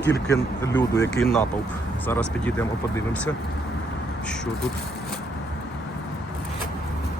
скільки люду, який натовп. Зараз підійдемо, подивимося, що тут.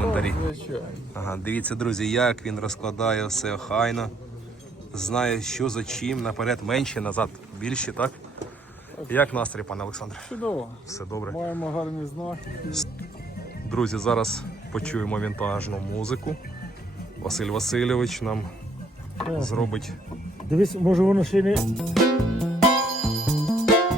Мандарі. Ага, дивіться, друзі, як він розкладає все охайно. Знає, що за чим. Наперед менше, назад більше, так? Як настрій, пане Олександре? Чудово. Все добре. Маємо гарні знаки. Друзі, зараз почуємо вінтажну музику. Василь Васильович нам зробить Дивись, може воно ще не.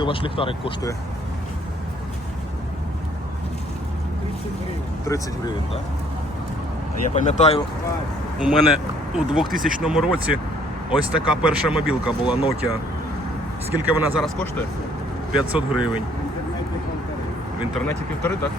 Скільки ваш ліхтарик коштує? 30 гривень, 30 гривень, так? Я пам'ятаю, у мене у 2000 році ось така перша мобілка була Nokia. Скільки вона зараз коштує? 500 гривень. В інтернеті півтори, так?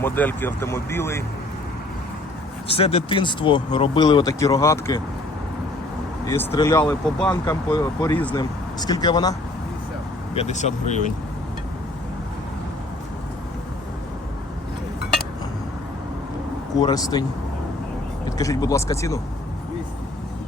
Модельки автомобілей. Все дитинство робили отакі рогатки і стріляли по банкам, по, по різним. Скільки вона? 50 гривень. Користень. Підкажіть, будь ласка, ціну?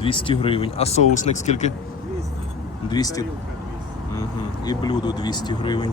200 гривень. А соусник скільки? 200. Угу. І блюдо 200 гривень.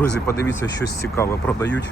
Друзі, подивіться, щось цікаве продають.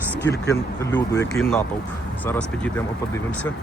Скільки люду, який натовп. Зараз підійдемо, подивимося,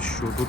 що тут.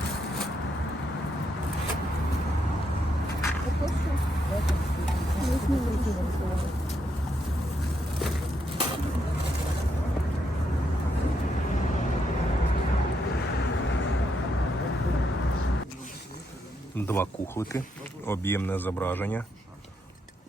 Два кухлики, об'ємне зображення,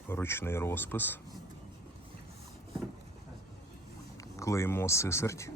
ручний розпис. Клеймо сисерть.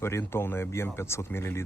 Орієнтовний об'єм 500 мл.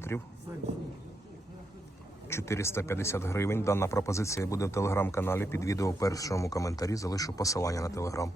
450 гривень. Дана пропозиція буде в телеграм-каналі. Під відео в першому коментарі залишу посилання на телеграм.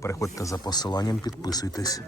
Переходьте за посиланням, підписуйтесь.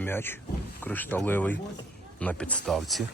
М'яч кришталевий на підставці.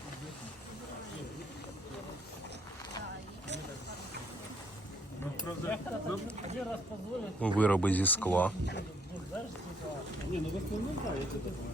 Вироби зі скла.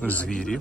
Звірі.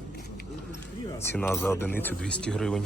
Ціна за одиницю 200 гривень.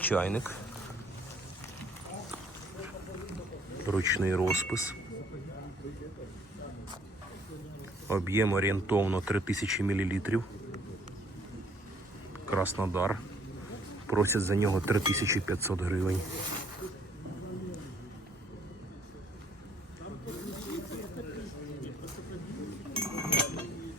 Чайник. Ручний розпис. Об'єм орієнтовно 3000 мл. Краснодар. Просять за нього 3500 гривень.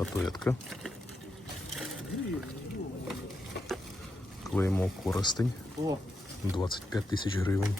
Статуетка. Клеймо користень. 25 тисяч гривень.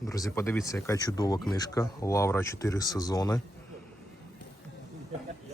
Друзі, подивіться, яка чудова книжка. Лавра 4 сезони.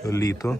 Літо,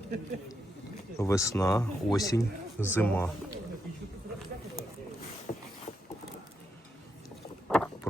весна, осінь, зима.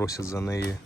Просять за неї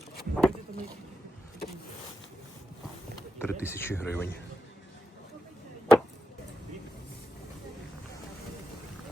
3 тисячі гривень.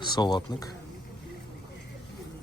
Салатник.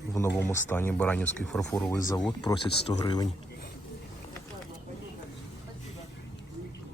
В новому стані Баранівський фарфоровий завод просять 100 гривень.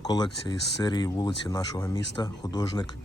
Колекція із серії вулиці нашого міста, художник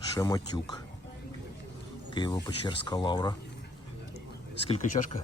Шемотюк. Києво-Печерська лавра. Скільки чашка?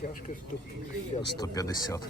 Чашка 150. 150. Так.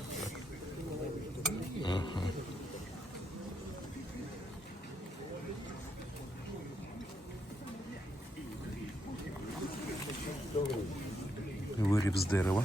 Виріб з дерева.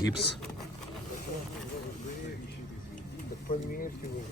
Гіпс. Померьте вы.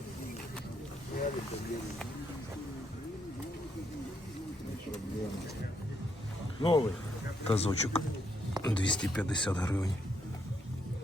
Сняли, побили. Новий. Казочок 250 гривень.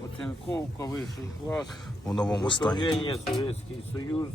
Оцинковка, вищий клас, У новому стані. Совєтський Союз.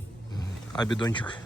А бідончик?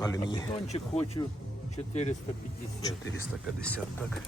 Алюміній. Тончик хочу 450. 450, так.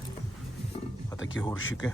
А такі горщики.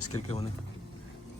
Скільки вони?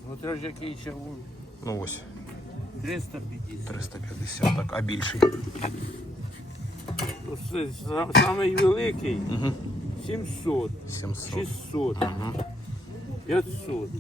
Смотря ж який чавун. Ну ось, 350. 350, так, а більший. Це са- Самий великий 700, 700. 600, 500.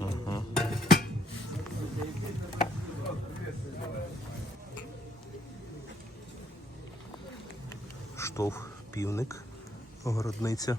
Штовх півник, городниця.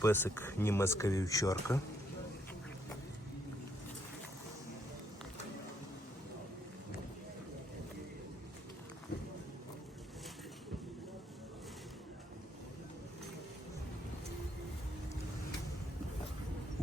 Песик німецька вівчарка.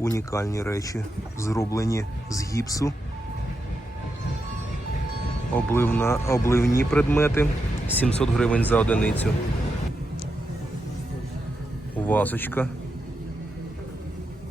Унікальні речі, зроблені з гіпсу. Обливна, обливні предмети 700 гривень за одиницю. Вазочка.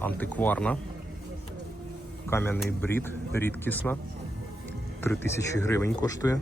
Антикварна. Кам'яний брід, рідкісна. 3000 гривень коштує.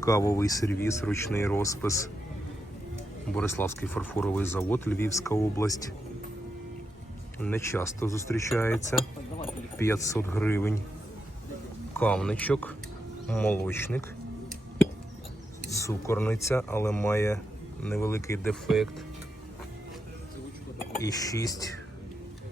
Кавовий сервіс, ручний розпис. Бориславський фарфоровий завод, Львівська область. Не часто зустрічається. 500 гривень. Кавничок, молочник, цукорниця, але має невеликий дефект. І 6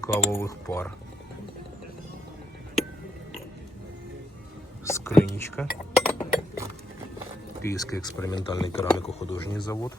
кавових пар. Скринічка. Київський експериментальний кераміко-художній завод.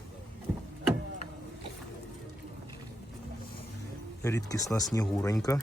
Рідкісна снігуренька.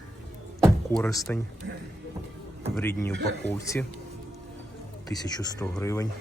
Користень в рідній упаковці 1100 гривень.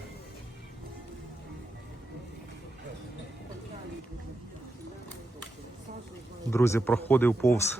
Друзі, проходив повз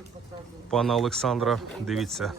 пана Олександра. Дивіться,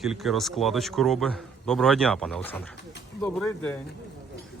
тільки розкладочку робить. Доброго дня, пане Олександр. Добрий день.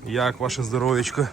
Як ваше здоров'ячко?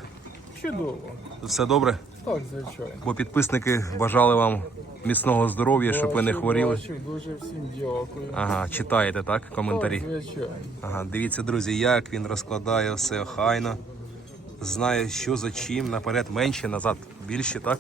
Чудово. Все добре? Так, звичайно. Бо підписники бажали вам міцного здоров'я, щоб ви не хворіли. бачу, Дуже всім дякую. Ага, читаєте, так? Коментарі. Так, звичайно. Ага, дивіться, друзі, як він розкладає все охайно. Знає, що за чим. Наперед менше, назад більше, так?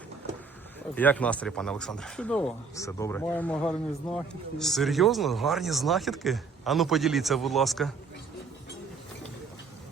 Як настрій, пане Олександр? Чудово. Все добре. Маємо гарні знахідки. Серйозно? Гарні знахідки? Ану поділіться, будь ласка.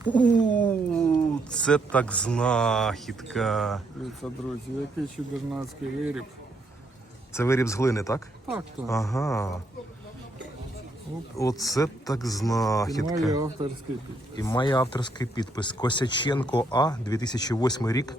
У, це так знахідка. Дивіться, друзі, який чудернацький виріб. Це виріб з глини, так? Так, так. Ага. Оце так І має знахідка. авторський під. І має авторський підпис Косяченко А 2008 рік.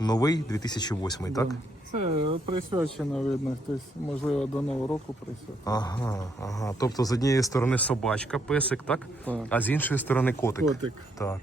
Новий 2008, так? Це присвячено, видно, хтось, можливо, до Нового року присвячено. Ага, ага. Тобто з однієї сторони собачка, песик, так? Так. А з іншої сторони котик. Котик. Так.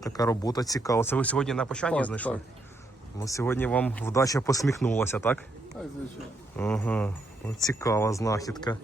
Така робота цікава. Це ви сьогодні на почанні Так, знайшли? так. Ну, сьогодні вам вдача посміхнулася, так? Так, звичайно. Ага. Ну, Цікава знахідка.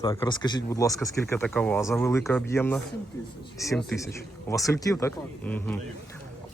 Так, розкажіть, будь ласка, скільки така ваза велика об'ємна? 7 тисяч. 7 тисяч. Васильків, так? Угу.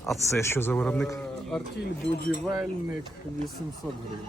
А це що за виробник? Е, Артіль будівельник 800 гривень.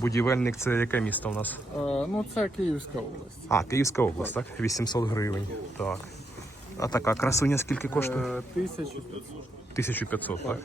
Будівельник це яке місто у нас? Е, Ну, це Київська область. А, Київська область, так? 800 гривень. Так. А така красуня скільки коштує? Е, 1500. 1500, так?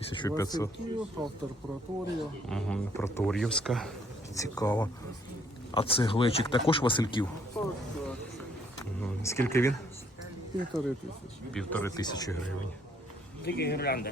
1500. Васильків, автор Проторія. Угу. Протор'ївська. Цікаво. А це глечик також Васильків? Так, так. Угу. Скільки він? Півтори тисячі. Півтори тисячі гривень. Тільки гірлянда.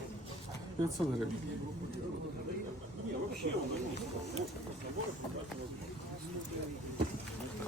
500 гривень.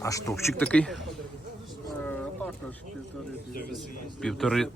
А штовчик такий? Також півтори тисячі. Півтори.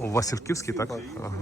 У Васильківський, так? Ага.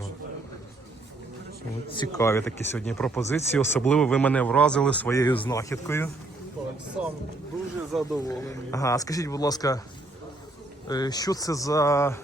Ну, Цікаві такі сьогодні пропозиції. Особливо ви мене вразили своєю знахідкою. Так, сам дуже задоволений. Ага, скажіть, будь ласка, е, що це за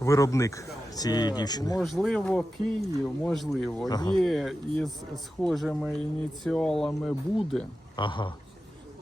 виробник? цієї Е, дівчини? Можливо, Київ, можливо. Ага. Є із схожими ініціалами буде, Ага.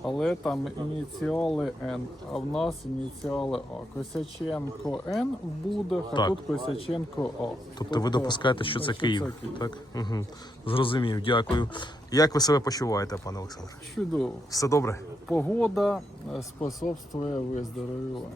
Але там ініціали Н, а в нас ініціали А. Косяченко Н в Будах, а Так. тут Косяченко А. Тобто ви допускаєте, що це Київ? Київ. Так? Угу. Зрозумів, дякую. Як ви себе почуваєте, пане Олександр? Чудово. Все добре? Погода е, способствує виздоровлюванню.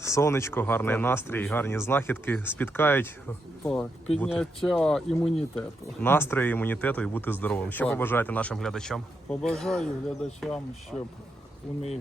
Сонечко, гарний настрій, гарні знахідки спіткають Так, підняття імунітету. настрій, імунітету і бути здоровим. Що Так. побажаєте нашим глядачам? Побажаю глядачам, щоб у них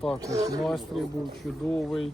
також настрій був чудовий,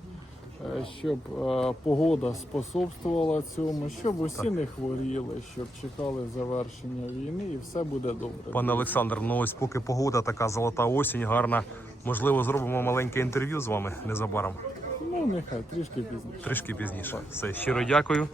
е, щоб е, погода способствувала цьому, щоб усі не хворіли, щоб чекали завершення війни і все буде добре. Пане Олександр, ну ось поки погода така золота осінь, гарна. Можливо, зробимо маленьке інтерв'ю з вами незабаром. Ну, нехай трішки пізніше. Трішки пізніше. Все, щиро дякую.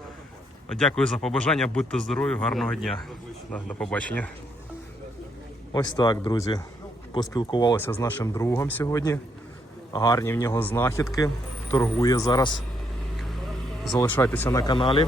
Дякую за побажання. Будьте здорові, гарного дня. До побачення. Ось так, друзі. Поспілкувалися з нашим другом сьогодні. Гарні в нього знахідки. Торгує зараз. Залишайтеся на каналі.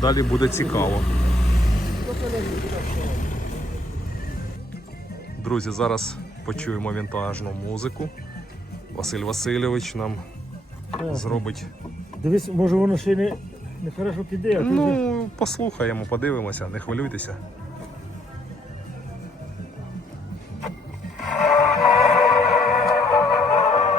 Далі буде цікаво. Друзі, зараз почуємо вінтажну музику. Василь Васильович нам зробить Дивись, може воно ще не, не хорошо піде, а ти вже... Ну, послухаємо, подивимося, не хвилюйтеся.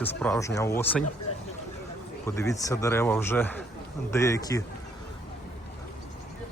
Вулиці справжня осень. Подивіться, дерева вже деякі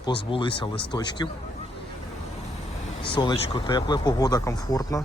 позбулися листочків. Сонечко тепле, погода комфортна.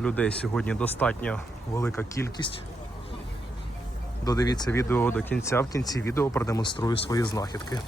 Людей сьогодні достатньо велика кількість. Додивіться відео до кінця. В кінці відео продемонструю свої знахідки.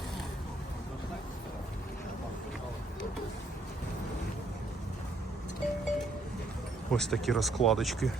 Ось такі розкладочки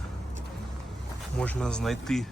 можна знайти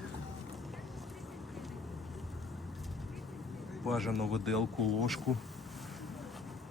бажану виделку, ложку,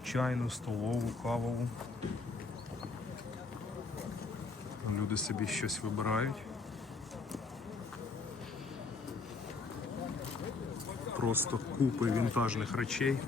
чайну, столову, кавову. Люди собі щось вибирають. Просто купи вінтажних речей.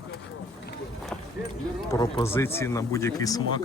Пропозиції на будь-який смак.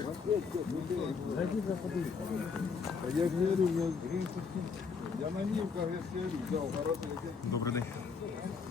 Добрий день.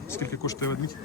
Скільки коштує ведмідь?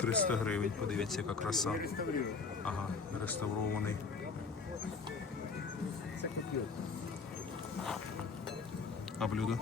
300 гривень. Подивіться, яка краса. Ага, реставрований. А блюдо?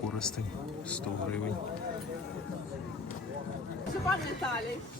Користень. 100 гривень.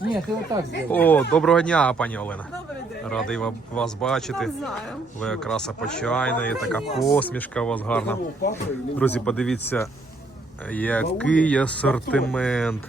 Ні, ти отак О, доброго дня, пані Олена. Добрий день. Радий вам- вас бачити. Ви краса почайна, і така посмішка у вас гарна. Друзі, подивіться, який асортимент.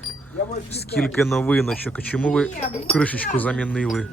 Скільки новиночок. А чому ви кришечку замінили?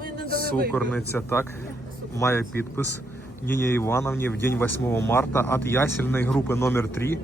Ми не дали Цукорниця, так? Має підпис. Ніні Івановні в день 8 марта від ясельної групи номер 3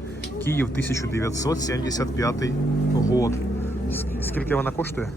Київ 1975 год. Ск- Скільки вона коштує?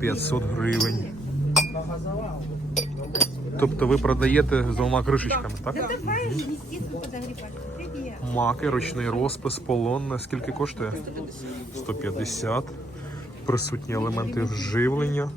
500 гривень. Тобто ви продаєте з двома кришечками, так? Привет. Маки, ручний розпис, полонне. Скільки коштує? 150. Присутні елементи вживлення.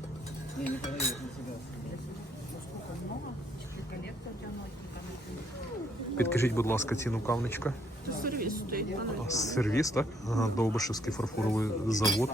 Підкажіть, будь ласка, ціну кавничка. Сервіс стоїть. Сервіс, так? Ага, Довбишевський фарфоровий завод.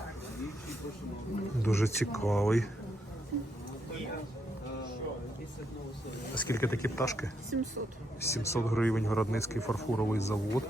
Дуже цікавий. А Скільки такі пташки? 700. 700 гривень Городницький фарфоровий завод.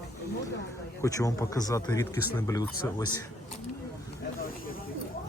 Хочу вам показати рідкісне блюдце. Ось.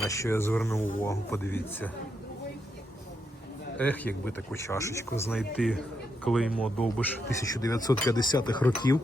На що я звернув увагу, подивіться. Ех, якби таку чашечку знайти. Клеймо Довбиш 1950-х років.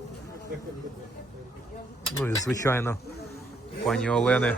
Ну і звичайно, пані Олени,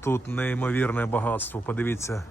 тут неймовірне багатство. Подивіться,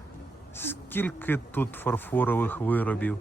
Скільки тут фарфорових виробів?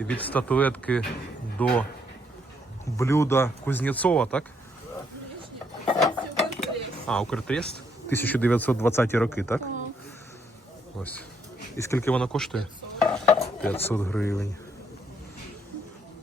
Від статуетки до блюда Кузнєцова, так? А, Укртрест? 1920 роки, так? Ось. І скільки вона коштує? 500 гривень.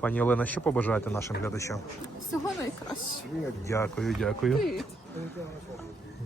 Пані Олена, що побажаєте нашим глядачам? Всього найкраще. Дякую, дякую.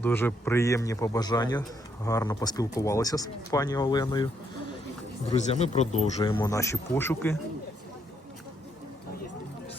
Дуже приємні побажання. Гарно поспілкувалися з пані Оленою. Друзі, ми продовжуємо наші пошуки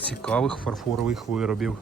цікавих фарфорових виробів.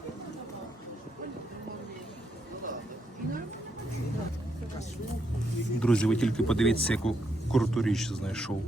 Друзі, ви тільки подивіться, яку круту річ знайшов.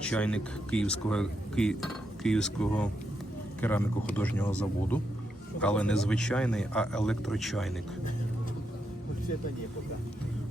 Чайник київського, ки, київського кераміко-художнього заводу. Але не звичайний, а електрочайник.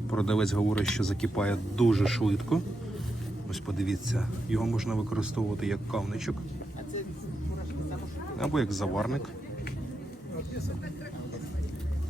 Продавець говорить, що закипає дуже швидко. Ось подивіться, його можна використовувати як кавничок або як заварник.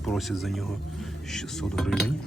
Просять за нього 600 гривень.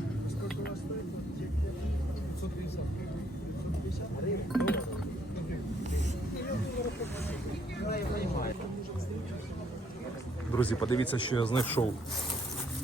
Друзі, подивіться, що я знайшов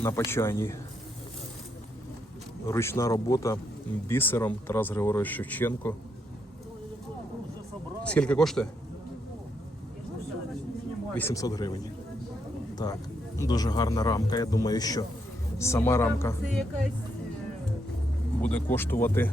на Почайній. Ручна робота бісером Тарас Григорович Шевченко. Скільки коштує? 800 гривень. Так, дуже гарна рамка. Я думаю, що сама рамка буде коштувати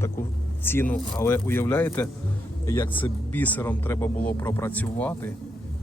таку ціну. Але уявляєте, як це бісером треба було пропрацювати,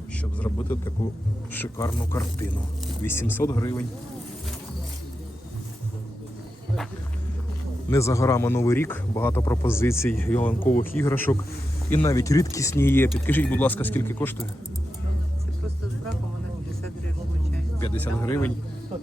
щоб зробити таку шикарну картину. 800 гривень. Не за горами новий рік, багато пропозицій ялинкових іграшок. І навіть рідкісні є. Підкажіть, будь ласка, скільки коштує? Це просто з браком вона 50 гривень виходить. 50 гривень.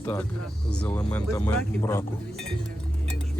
Так, з елементами браку.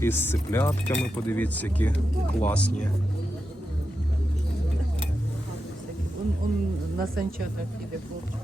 І з цеплятками, подивіться, які класні. На санчатах іде хлопчик.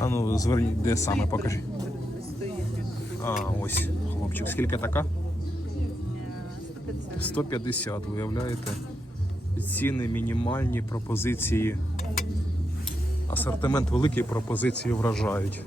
А ну, зверніть, де саме покажіть. А, ось, хлопчик. Скільки така? 150. 150, виявляєте? Ціни мінімальні, пропозиції. Асортимент великий, пропозиції вражають.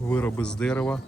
Вироби з дерева.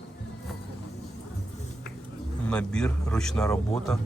Набір, ручна робота.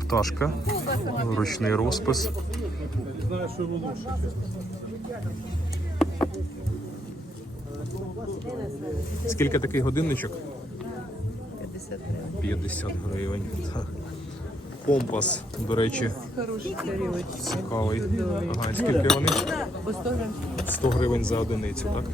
Пташка, ручний розпис. Скільки такий годинничок? 50 гривень. 50 гривень. Компас, до речі, цікавий. Ага, скільки вони? По 100 гривень. 100 гривень за одиницю, так?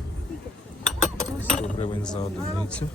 100 гривень за одиницю.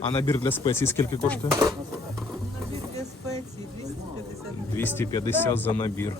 А набір для спецій скільки коштує? Набір для спецій 250 250 за набір.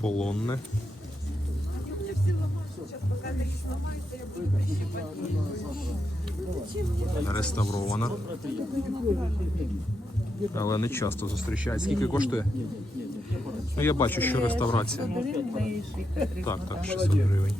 Полонне. Реставрована. Але не часто зустрічають. Скільки коштує? Ну, я бачу, що реставрація. гривень. В неї шийка 300. Так, так, 600 гривень.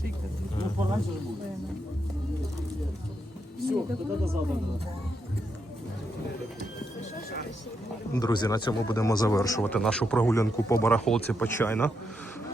300. Друзі, на цьому будемо завершувати нашу прогулянку по барахолці Почайна.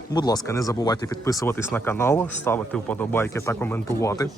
Будь ласка, не забувайте підписуватись на канал, ставити вподобайки та коментувати.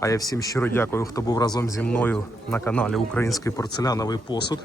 А я всім щиро дякую, хто був разом зі мною на каналі Український порцеляновий посуд.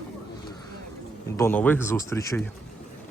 До нових зустрічей!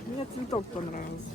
Мені цвіток понравився.